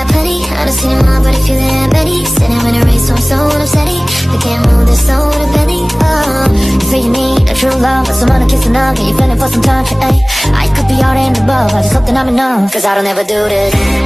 that plenty I don't see them all, but I feel that many Sitting in a race, so I'm so upsetting They can't move this soul with belly, oh You say you need a true love, but someone to kiss enough And you're feeling for some touch, ay I could be all in above, I just hope that I'm enough Cause I don't ever do this.